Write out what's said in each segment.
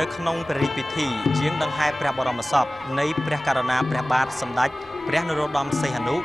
នៅក្នុងព្រះរាជពិធីជាងដង្ហែព្រះបរមសពនៃព្រះករុណាព្រះបាទសម្ដេចព្រះនរោត្តមសីហនុ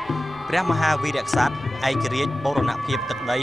ព្រះមហាវីរក្សត្រឯករាជ្យបូរណភាពទឹកដី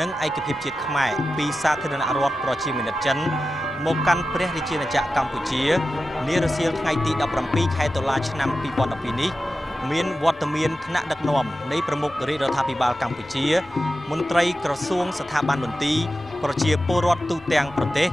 និងឯកភាពជាតិខ្មែរពីសាធារណរដ្ឋប្រជាមានិតចិនមកកាន់ព្រះរាជាណាចក្រកម្ពុជានារសៀលថ្ងៃទី17ខែតុលាឆ្នាំ2012នេះមានវត្តមានថ្នាក់ដឹកនាំនៃប្រមុខរាជរដ្ឋាភិបាលកម្ពុជា មន្ត្រីក្រសួងស្ថាប័នមន្ទីរប្រជាពលរដ្ឋទូទាំងប្រទេស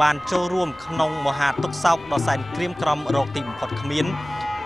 បានចូលរួមក្នុងមហាទុក្ខសោកដ៏សែនក្រៀមក្រំរោគទីបំផុតគ្មាន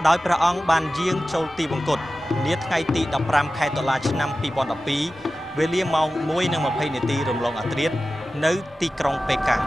ដោយព្រះអង្គបានយាងចូលទីបង្គត់នាថ្ងៃទី15ខែតុលាឆ្នាំ2012វេលាម៉ោង1:20នាទីរំលងអធ្រាត្រនៅទីក្រុងប៉េកាំង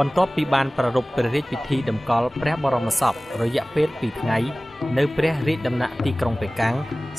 បន្ទាប់ពីបានប្រារព្ធព្រះរាជពិធីតម្កល់ព្រះបរមសពរយៈពេល2ថ្ងៃនៅព្រះរាជដំណាក់ទីក្រុងប៉េកាំង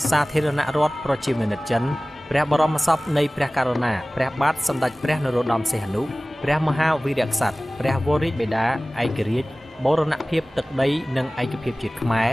សាធារណរដ្ឋប្រជាមានិតចិនព្រះបរមសពនៃព្រះករុណាព្រះបាទសម្ដេចព្រះនរោត្តមសីហនុព្រះមហាវីរក្សត្រព្រះវររាជបិតាឯករាជ្យបូរណភាពទឹកដីនិងឯកភាពជាតិខ្មែរ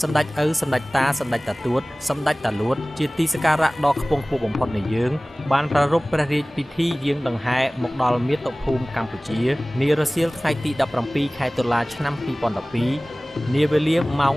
សម្ដេចឪសម្ដេចតាសម្ដេចតាទួតសម្ដេចតាលួត ជាទីសក្ការៈដ៏ខ្ពង់ខ្ពស់បំផុតនៃយើង បានប្រារព្ធព្រះរាជពិធីយាងដង្ហែមកដល់មាតុភូមិកម្ពុជានារសៀលថ្ងៃទី17ខែតុលាឆ្នាំ2012 នាវេលាម៉ោង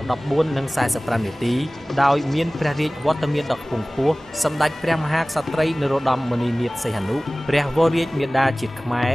14:45នាទីដោយមានព្រះរាជវត្តមានដ៏ខ្ពង់ខ្ពស់សម្ដេចព្រះមហាក្សត្រីនរោត្តមមុនិនាថសីហនុព្រះវររាជមាតាជាតិខ្មែរ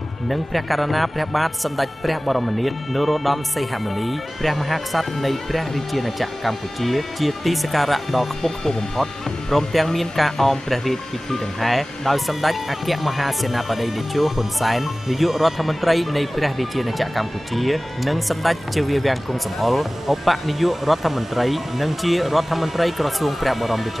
និងព្រះករុណាព្រះបាទសម្ដេចព្រះបរមនាថនរោត្តមសីហមុនីព្រះមហាក្សត្រនៃព្រះរាជាណាចក្រកម្ពុជា ជាទីសក្ការៈដ៏ខ្ពង់ខ្ពស់បំផុតព្រមទាំងមានការអមព្រះរាជពិធីដង្ហែដោយសម្ដេចអគ្គមហាសេនាបតីតេជោហ៊ុនសែននាយករដ្ឋមន្ត្រីនៃព្រះរាជាណាចក្រកម្ពុជា និងសម្ដេចជាវាវាំងគង់សំអល់ឧបនាយករដ្ឋមន្ត្រី និងជារដ្ឋមន្ត្រីក្រសួងព្រះបរមរាជ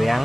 វាំង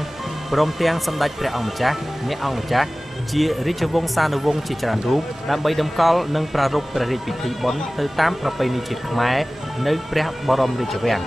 ព្រមទាំងសម្ដេចព្រះអង្គម្ចាស់អ្នកអង្គម្ចាស់ជារាជវង្សានុវង្សជាច្រើនរូបដើម្បីតម្កល់និងប្រារព្ធព្រះរាជពិធីបុណ្យទៅតាមប្រពៃណីជាតិខ្មែរនៅព្រះបរមរាជវាំង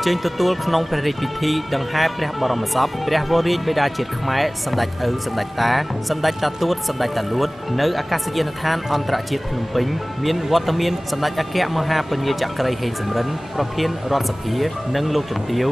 ញ្ជើញទទួលក្នុងព្រះរាជពិធីដង្ហែព្រះបរមសពព្រះវររាជបិតាជាតិខ្មែរសម្ដេចឪសម្ដេចតាសម្ដេចតាទួតសម្ដេចតាលួតនៅអាកាសយានដ្ឋានអន្តរជាតិភ្នំពេញមានវត្តមានសម្ដេចអគ្គមហាពញាចក្រីហេងសំរិនប្រធានរដ្ឋសភា និងលោកជំទាវ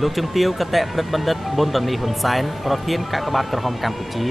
លោកជំទាវកតេប្រិទ្ធបណ្ឌិតប៊ុនរនីហ៊ុនសែនប្រធានកាកបាទក្រហមកម្ពុជា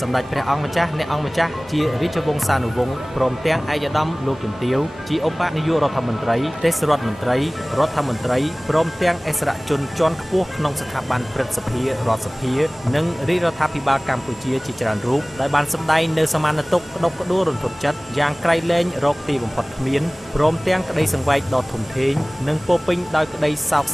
សម្ដេចព្រះអង្គម្ចាស់អ្នកអង្គម្ចាស់ជារាជវង្សានុវង្សព្រមទាំងឯកឧត្តមលោកជំទាវជាឧបនាយករដ្ឋមន្ត្រីទេសរដ្ឋមន្ត្រីរដ្ឋមន្ត្រីព្រមទាំងអិសរជនជាន់ខ្ពស់ក្នុងស្ថាប័នព្រឹទ្ធសភារដ្ឋសភានិងរាជរដ្ឋាភិបាលកម្ពុជាជាច្រើនរូបដែលបានសម្ដែងនៅសមានតុក្តុកក្តួលរន្ធត់ចិត្តយ៉ាងក្រៃលែងរកទីបំផុតគ្មានព្រមទាំងក្តីសង្វេគដ៏ធំធេងនិងពោពេញដោយក្តីសោក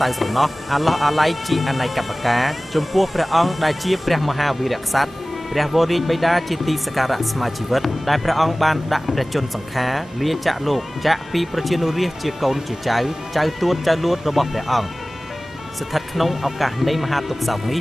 សៅស្រណោះអាឡោះអាល័យជាអនេកបកាចំពោះព្រះអង្គដែលជាព្រះមហាវីរក្សត្រ ព្រះវររាជបិតាជាទីសក្ការៈស្មាជីវិត ដែលព្រះអង្គបានដាក់ព្រះជន្មសង្ខារលាចាក់លោកចាក់ពីប្រជានុរាស្ត្រជាកូនជាចៅចៅទួតចៅលួតរបស់ព្រះអង្គស្ថិតក្នុងឱកាសនៃមហាទុក្ខសោកនេះ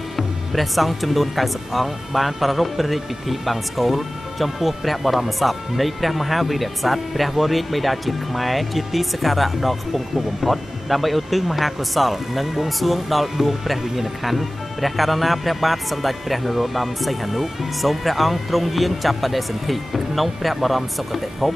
ព្រះសង្ឃចំនួន90អង្គបានប្រារព្ធព្រះរាជពិធីបង្សកូលចំពោះព្រះបរមសពនៃព្រះមហាវីរក្សត្រព្រះវររាជបិតាជាតិខ្មែរជាទីសក្ការៈដ៏ខ្ពង់ខ្ពស់បំផុត ដើម្បីឧទ្ទិសមហាកុសល និងបួងសួងដល់ដួងព្រះវិញ្ញាណក្ខន្ធព្រះករុណាព្រះបាទសម្ដេចព្រះនរោត្តមសីហនុសូមព្រះអង្គទ្រង់យាងចាប់បដិសន្ធិក្នុងព្រះបរមសុគតិភព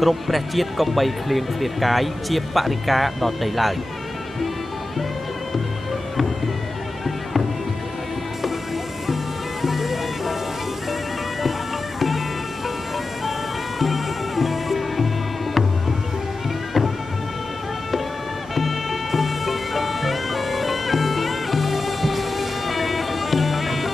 គ្រប់ព្រះជាតិកំបីឃ្លៀងឃ្លាតកាយជាបរិការដតីឡើយ។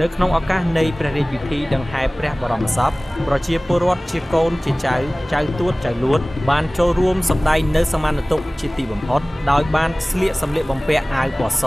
នៅក្នុងឱកាសនៃព្រះរាជពិធីដង្ហែព្រះបរមសពប្រជាពលរដ្ឋជាកូនជាចៅចៅទួតចៅលួត បានចូលរួមសម្ដែងនៅសមានតុជាទីបំផុតដោយបានស្លៀកសម្លៀកបំពាក់អាវពណ៌ស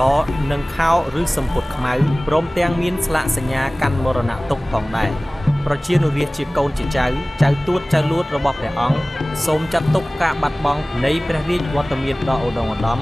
និងខោឬសំពត់ខ្មៅព្រមទាំងមានស្លាកសញ្ញាកាន់មរណទុក្ខផងដែរប្រជានុរាស្ត្រជាកូនជាចៅចៅទួតចៅលួតរបស់ព្រះអង្គសូមចាត់ទុកការបាត់បង់នៃព្រះរាជវត្តមានដ៏ឧត្តមឧត្តម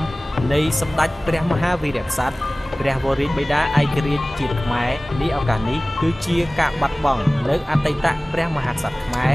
នៃសម្ដេចព្រះមហាវីរក្សត្រ ព្រះវររាជបិតាឯករាជ្យជាតិខ្មែរនេះឱកាសនេះគឺជាការបាត់បង់នៅអតីតព្រះមហាក្សត្រខ្មែរ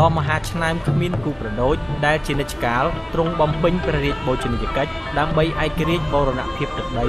ដ៏មហាឆ្នើមគ្មានគូប្រដូចដែលជានិច្ចកាលទ្រង់បំពេញព្រះរាជបូជនីយកិច្ចដើម្បីឯករាជ្យបូរណភាពទឹកដី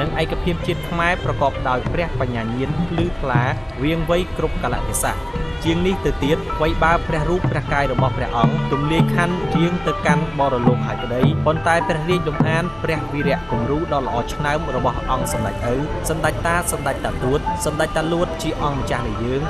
និងឯកភាពជាតិខ្មែរប្រកបដោយព្រះបញ្ញាញាណភ្លឺថ្លាវៀងវៃគ្រប់កលៈទេសៈជាងនេះទៅទៀតអ្វីបើព្រះរូបព្រះកាយរបស់ព្រះអង្គទម្លាយខណ្ឌជាងទៅកាន់បរលោកហើយក្តីប៉ុន្តែព្រះរាជលំអានព្រះវីរៈគំរូដ៏ល្អឆ្នើមរបស់អង្គសម្ដេចឪសម្ដេចតាសម្ដេចតាទួតសម្ដេចតាលួតជាអង្គម្ចាស់នៃយើង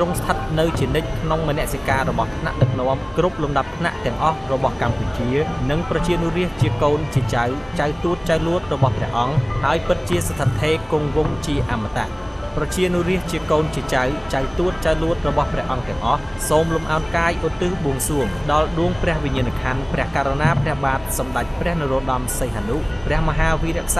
ទ្រង់ស្ថិតនៅជានិច្ចក្នុងមនសិការរបស់ថ្នាក់ដឹកនាំគ្រប់លំដាប់ថ្នាក់ទាំងអស់របស់កម្ពុជា និងប្រជានុរាស្ត្រជាកូនជាចៅចៅទួតចៅលួតរបស់ព្រះអង្គហើយពិតជាស្ថិតថេរគង់វង្សជាអមតៈ ប្រជានុរាស្ត្រជាកូនជាចៅចៅទួតចៅលួតរបស់ព្រះអង្គទាំងអស់សូមលំអោនកាយឧទ្ទិសបួងសួងដល់ដួងព្រះវិញ្ញាណក្ខន្ធព្រះករុណាព្រះបាទសម្ដេចព្រះនរោត្តមសីហនុព្រះមហាវីរក្ស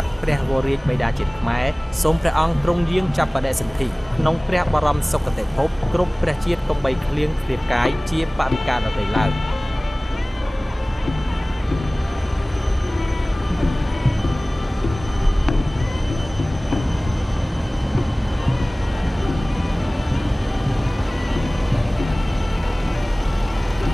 ត្រព្រះវររាជបិតាជាតិខ្មែរសូមព្រះអង្គទ្រង់យាងចាប់បដិសន្ធិក្នុងព្រះបរមសុគតិភពគ្រប់ព្រះជាតិកំបីគ្លៀងគ្រៀបកាយជាបរិការដទៃឡើយ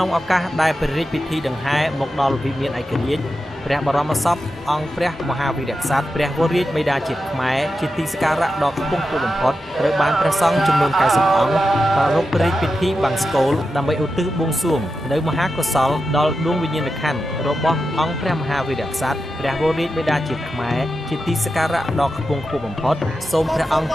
ក្នុងឱកាសដែលព្រះរាជពិធីដង្ហែមកដល់វិមានឯករាជ្យ ព្រះបរមសពអង្គព្រះមហាវីរក្សត្រព្រះវររាជបិតាជាតិខ្មែរជាទីសក្ការៈដ៏ខ្ពង់ខ្ពស់បំផុតត្រូវបានព្រះសង្ឃចំនួន90អង្គប្រារព្ធព្រះរាជពិធីបង្សកូលដើម្បីឧទ្ទិសបួងសួងនៅមហាកុសលដល់ដួងវិញ្ញាណក្ខន្ធរបស់អង្គព្រះមហាវីរក្សត្រព្រះវររាជបិតាជាតិខ្មែរជាទីសក្ការៈដ៏ខ្ពង់ខ្ពស់បំផុតសូមព្រះអង្គ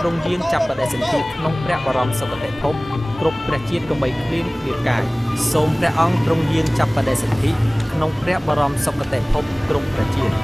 ទ្រង់យាងចាប់បដិសន្ធិក្នុងព្រះបរមសុគតិភពគ្រប់ព្រះជាតិកបីគ្លៀងគ្លៀបកាយសូមព្រះអង្គទ្រង់យាងចាប់បដិសន្ធិ ក្នុងព្រះបរមសុគតិភពគ្រប់ព្រះជាតិ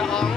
របស់ព្រះអង្គ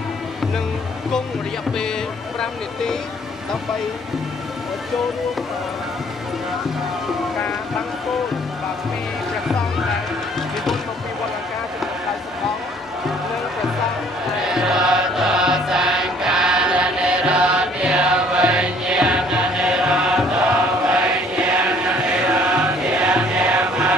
នឹងគង់រយៈពេល5នាទីដើម្បីចូលរួមការបាំងគោល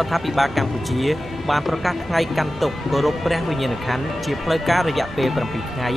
រាជរដ្ឋាភិបាលកម្ពុជា បានប្រកាសថ្ងៃកាន់ទុក្ខគោរពព្រះវិញ្ញាណក្ខន្ធជាផ្លូវការរយៈពេល7ថ្ងៃ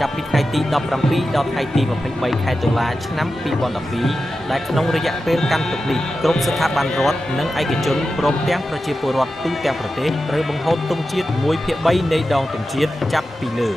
ចាប់ពីថ្ងៃទី17ដល់ថ្ងៃទី23ខែតុលាឆ្នាំ2012ដែលក្នុងរយៈពេលកាន់ទុក្ខនេះគ្រប់ស្ថាប័នរដ្ឋនិងឯកជនព្រមទាំងប្រជាពលរដ្ឋទូទាំងប្រទេសត្រូវបង្ហូតទង់ជាតិ1ភាគ3នៃដងទង់ជាតិចាប់ពីលើ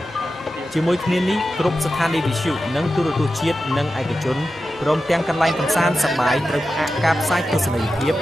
ជាមួយគ្នានេះគ្រប់ស្ថានីយវិទ្យុនិងទូរទស្សន៍ជាតិនិងឯកជនព្រមទាំងកន្លែងកម្សាន្តសប្បាយត្រូវផ្អាកការផ្សាយទស្សនីយភាព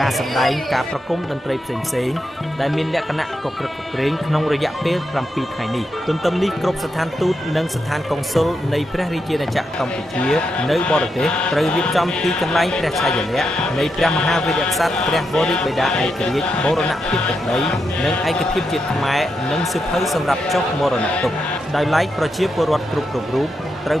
ការសម្ដែងការប្រគំតន្ត្រីផ្សេងៗដែលមានលក្ខណៈកក្រឹកកក្រែងក្នុងរយៈពេល7ថ្ងៃនេះទន្ទឹមនេះគ្រប់ស្ថានទូតនិងស្ថានកុងស៊ុលនៃព្រះរាជាណាចក្រកម្ពុជានៅបរទេសត្រូវរៀបចំទីកន្លែងព្រះឆាយាល័ក្ខណ៍នៃព្រះមហាវីរក្សត្រព្រះវរបិតាឯករាជ្យបូរណភាពទឹកដីនិងឯកភាពជាតិខ្មែរនិងសិភៅសម្រាប់ចុះមរណទុក្ខដោយឡែកប្រជាពលរដ្ឋគ្រប់គ្រប់រូបត្រូវ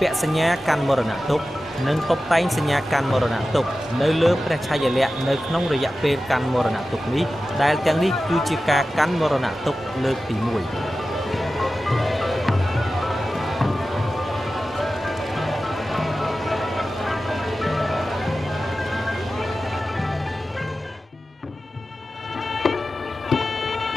ពាក់សញ្ញាកាន់មរណទុក្ខ និងតុបតែងសញ្ញាកាន់មរណទុក្ខនៅលើព្រះឆាយាល័ក្ខណ៍នៅក្នុងរយៈពេលកាន់មរណទុក្ខនេះដែលទាំងនេះគឺជាការកាន់មរណទុក្ខលើកទី1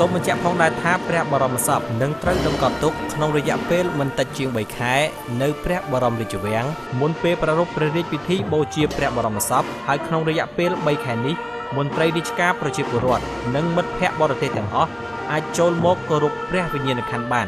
សូមបញ្ជាក់ផងដែរថាព្រះបរមសពនឹងត្រូវតម្កល់ទុកក្នុងរយៈពេលមិនតិចជាង3ខែនៅព្រះបរមរាជវាំងមុនពេលប្រារព្ធព្រះរាជពិធីបូជាព្រះបរមសពហើយក្នុងរយៈពេល3ខែនេះមន្ត្រីរាជការប្រជាពលរដ្ឋនិងមិត្តភ័ក្តិបរទេសទាំងអស់អាចចូលមកគោរពព្រះវិញ្ញាណក្ខន្ធបាន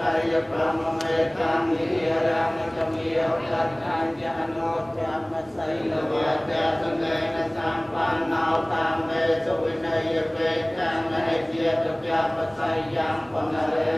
កាយប្រមមេតានិរាមកមីអតតានជាអនុជាមសៃលវតាសង្ឃេនសម្បណ្ណោតាមេសុវិន័យពេកានឯជាតព្យបស័យយ៉ាងបណ្ណរេ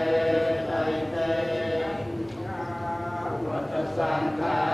តៃទេវតសង្ឃា